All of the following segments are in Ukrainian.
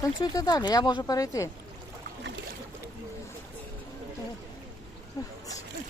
Танцюйте далі, я можу перейти.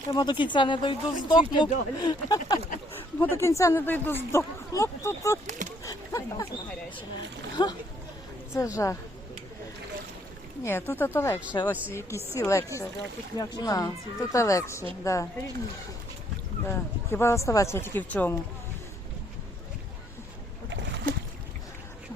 Я до кінця не дойду здохну. Мо до кінця не дойду здохну. Це жах. Ні, тут то легше, ось якісь ці легше. Тут легше, да. Да. Хіба оставатися тільки в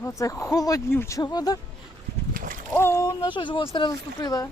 Оце холоднюча вода. О, на щось гостре наступила.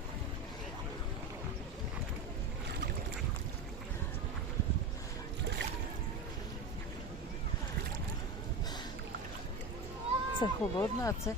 Це холодна, а це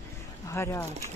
гаряча.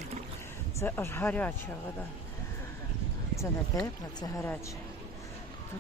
Це аж гаряча вода. Це не тепла, це гаряча.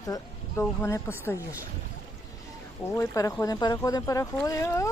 Тут довго не постоїш. Ой, переходимо, переходимо, переходимо.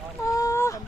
А! А!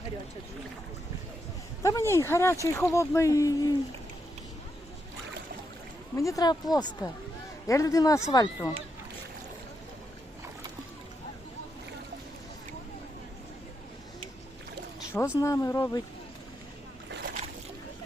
Та мені і гаряче, і холодно, і. Мені треба плоско. Я людина асфальту. Що з нами робить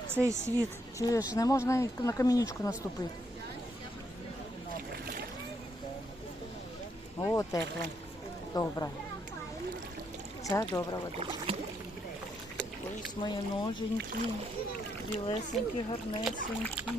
цей світ? Чи ж не можна на камінічку наступити? О, тепла. Добра. Ця добра водичка. Ось мої ноженькі, білесенькі, гарнесенькі.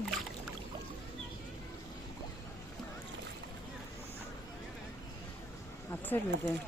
А це люди.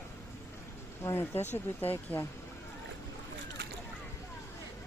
Вони теж ідуть так, як я.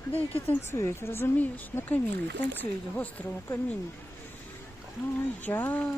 Деякі танцюють, розумієш, на каміні, танцюють гострому каміні. Ой, я,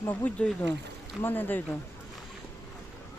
мабуть, дойду. Мо не дойду.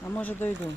А може дойду.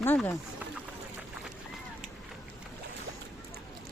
Надо?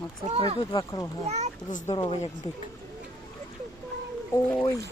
Оце пройду два круги. Буду здоровий, як бик. Ой.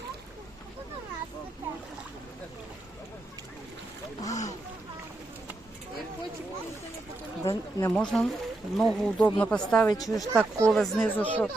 Да не можна ногу удобно поставити, чуєш так коле знизу, що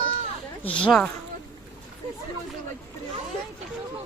жах.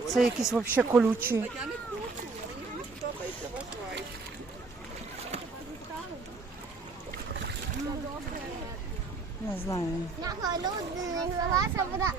Це якісь взагалі колючі. Не знаю. На холодний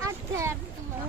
атерпна.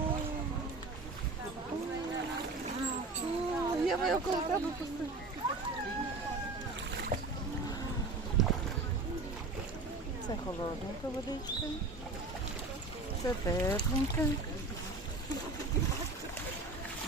Я маю коло тебе пустити. Це холодненька водичка. Це тепленька.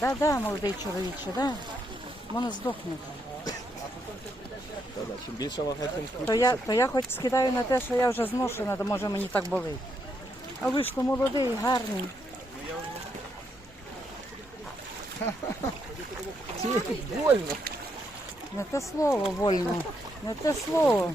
Да-да, молодий чоловіче, да. Можна здохнути. Чим більше вага, тим. То я, то хоч скидаю на те, що я вже зношена, то може мені так болить. А вийшло молодий, гарний. Ті. Не те слово вольно. Не те слово.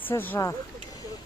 Це жах.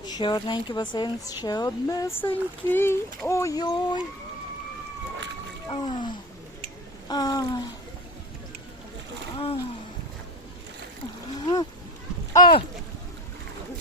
Ще одненький басейн, ще однесенький. Ой-ой.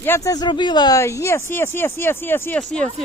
Я це зробила! Єс, єс, єс, єс, єс, єс, єс.